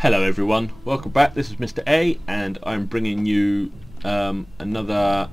Hello everyone, welcome back. This is Mr. A and I'm bringing you um, another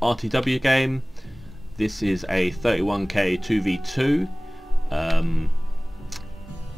RTW game. This is a 31k 2v2. Um,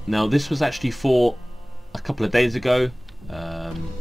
now this was actually for a couple of days ago. Um,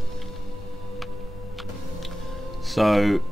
so,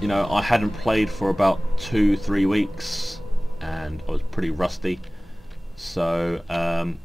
you know, I hadn't played for about two, three weeks and I was pretty rusty. So, um,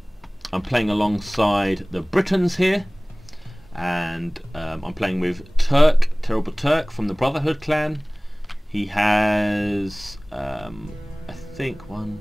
I'm playing alongside the Britons here and um, I'm playing with Turk, Terrible Turk from the Brotherhood clan. He has, um, I think, one,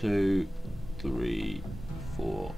two, three, four,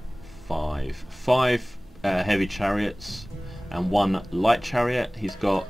five, five uh, heavy chariots and one light chariot. He's got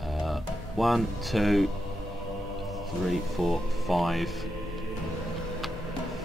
uh, one, two, three, four, five,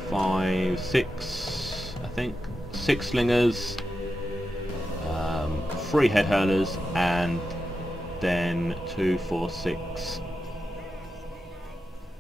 five, six, think. Six slingers, um, three head hurlers, and then two, four, six,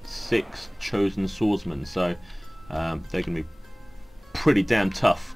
six chosen swordsmen. So um, they're going to be pretty damn tough.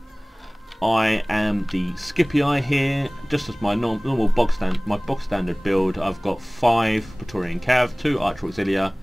I am the Scipii here, just as my norm normal bog stand my bog standard build. I've got five Praetorian Cav, two Archer Auxilia,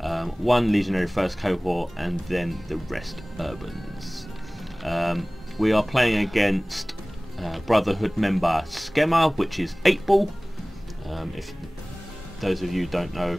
um, one Legionary First Cohort, and then the rest Urbans. Um, we are playing against uh, Brotherhood member Skema, which is 8 ball. Um, if those of you don't know,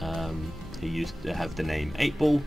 um, he used to have the name 8 ball.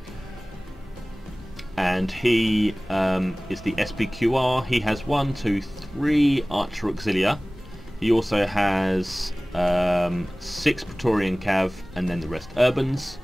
And he um, is the SPQR. He has one, two, three Archer Auxilia. He also has um, six Praetorian Cav and then the rest Urbans.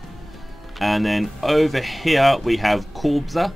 And then over here we have Korbza,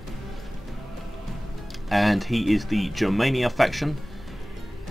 and he is the Germania faction.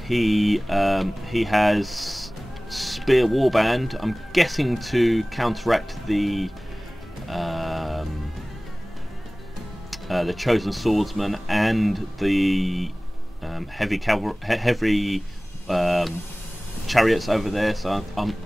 He um, he has spear warband. I'm guessing to counteract the um, uh, the chosen swordsman and the um, heavy cavalry, heavy um, chariots over there. So I'm, I'm,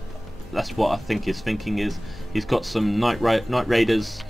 that's what I think his thinking is. He's got some night, ra night raiders,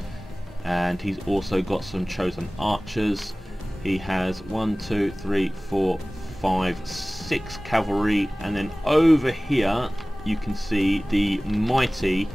and he's also got some chosen archers he has one, two, three, four, five, six cavalry, and then over here you can see the mighty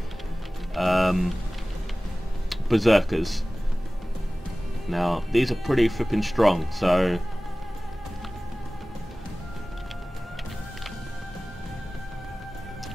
um, berserkers. Now these are pretty flipping strong, so.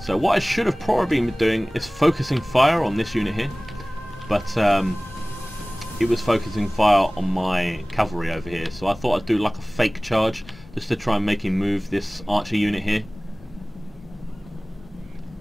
So what I should have probably been doing is focusing fire on this unit here, but um, it was focusing fire on my cavalry over here. So I thought I'd do like a fake charge just to try and make him move this archer unit here.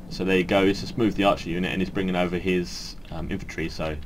So there you go, he's just moved the archer unit and he's bringing over his um, infantry, so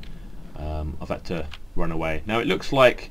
um, I've had to run away. Now it looks like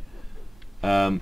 um,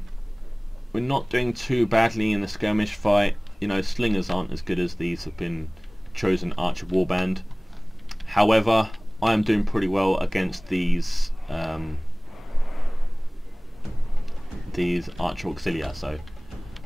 we're not doing too badly in the skirmish fight. You know, slingers aren't as good as these have been chosen archer warband. However, I am doing pretty well against these um, these Archer Auxilia. So,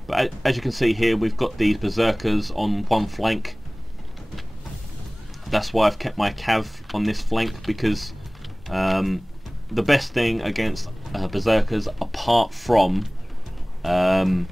but as you can see here, we've got these Berserkers on one flank. That's why I've kept my Cav on this flank because um, the best thing against uh, Berserkers, apart from um,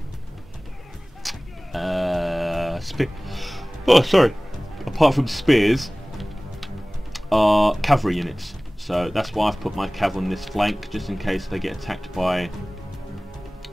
uh, oh sorry, apart from spears, are cavalry units. So that's why I've put my cav on this flank, just in case they get attacked by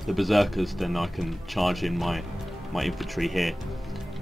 the berserkers, then I can charge in my, my infantry here.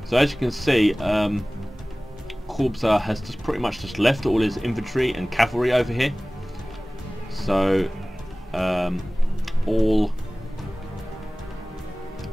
So as you can see, um, has just pretty much just left all his infantry and cavalry over here. So um, all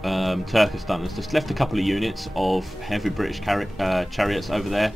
um, Turkestan has just left a couple of units of heavy British uh, chariots over there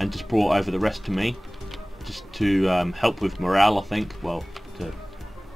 and just brought over the rest to me just to um, help with morale I think well to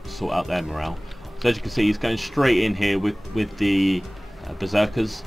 sort out their morale so as you can see he's going straight in here with with the uh, berserkers.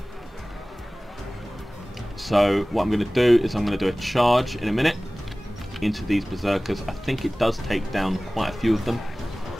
So what I'm going to do is I'm going to do a charge in a minute into these berserkers. I think it does take down quite a few of them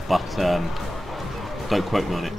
but um, don't quote me on it.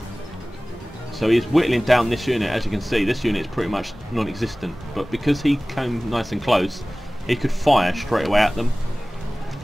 So he's whittling down this unit. As you can see this unit is pretty much non-existent but because he came nice and close he could fire straight away at them.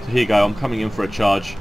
So here you go, I'm coming in for a charge.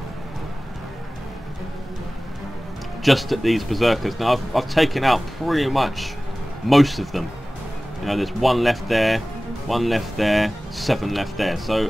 Just at these berserkers. Now I've, I've taken out pretty much most of them. You know, there's one left there, one left there, seven left there. So,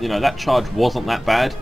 you know, that charge wasn't that bad.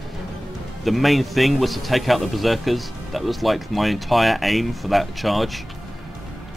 The main thing was to take out the berserkers. That was like my entire aim for that charge.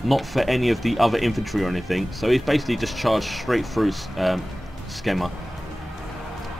Not for any of the other infantry or anything. So he's basically just charged straight through um, Skemmer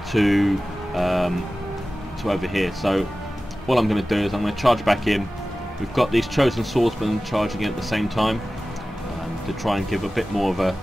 to um, to over here. So what I'm going to do is I'm going to charge back in. We've got these chosen swordsmen charging at the same time um, to try and give a bit more of a,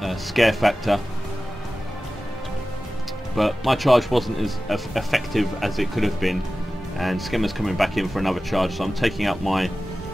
a scare factor. But my charge wasn't as effective as it could have been and Skimmer's coming back in for another charge so I'm taking out my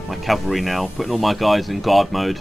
my cavalry now, putting all my guys in guard mode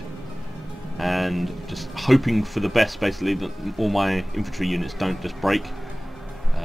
and just hoping for the best basically that all my infantry units don't just break.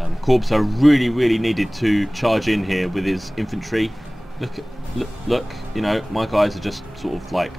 Um, Corpso really really needed to charge in here with his infantry. Look, look, look, you know, my guys are just sort of like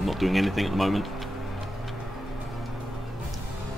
not doing anything at the moment.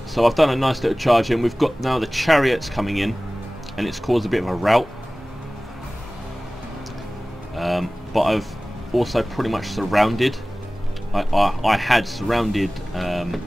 So I've done a nice little charge in. We've got now the chariots coming in and it's caused a bit of a rout. Um, but I've also pretty much surrounded I, I, I had surrounded um,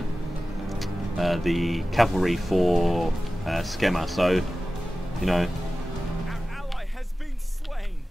uh, the cavalry for uh, Skemmer, so you know. Our ally has been slain.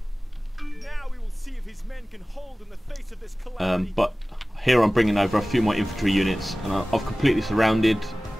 Now we will see if his men can hold in the face of this calamity. Um, but here I'm bringing over a few more infantry units, and I've completely surrounded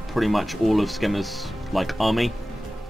pretty much all of Skemmer's like army.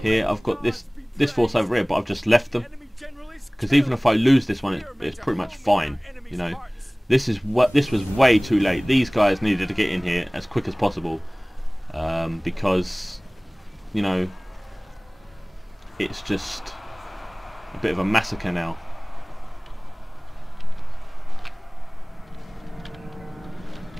Here I've got this this force over here, but I've just left them because even if I lose this one, it, it's pretty much fine. You know. This is what this was way too late. These guys needed to get in here as quick as possible um, because you know it's just a bit of a massacre now.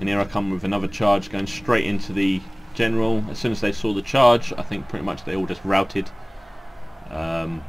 And here I come with another charge going straight into the general. As soon as they saw the charge, I think pretty much they all just routed. Um,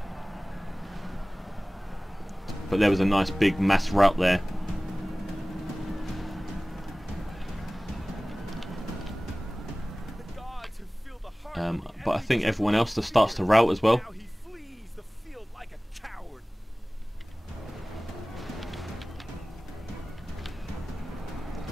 but there was a nice big mass rout there. Um, but I think everyone else just starts to rout as well.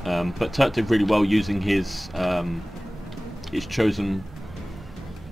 Um, but Turk did really well using his um, his chosen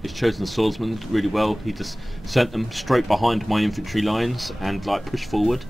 his chosen swordsman really well. He just sent them straight behind my infantry lines and like pushed forward,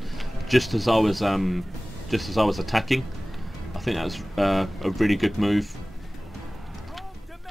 just as I was um, just as I was attacking. I think that was uh, a really good move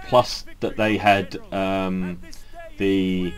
plus that they had um, the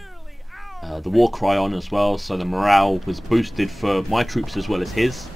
uh, the war cry on as well, so the morale was boosted for my troops as well as his.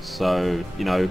So you know,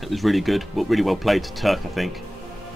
it was really good, but really well played to Turk, I think.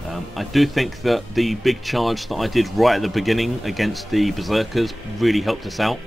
Um, I do think that the big charge that I did right at the beginning against the Berserkers really helped us out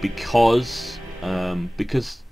because um, because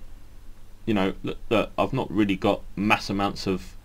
you know look, I've not really got mass amounts of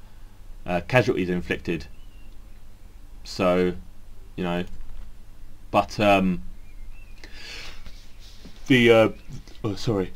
uh, casualties inflicted. So, you know, but um, the uh, oh sorry,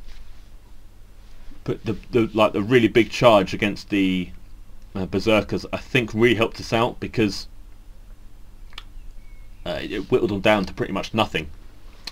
but the the like the really big charge against the uh, berserkers, I think really helped us out because uh, it whittled them down to pretty much nothing.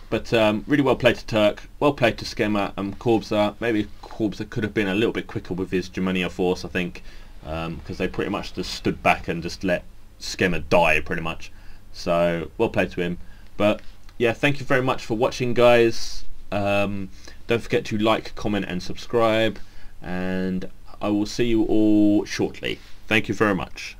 But um, really well played to Turk, well played to Skema and Korbza. Maybe Korbza could have been a little bit quicker with his Germania force, I think because um, they pretty much just stood back and just let Skimmer die pretty much. So well played to him. But yeah, thank you very much for watching guys. Um, don't forget to like, comment and subscribe and I will see you all shortly. Thank you very much.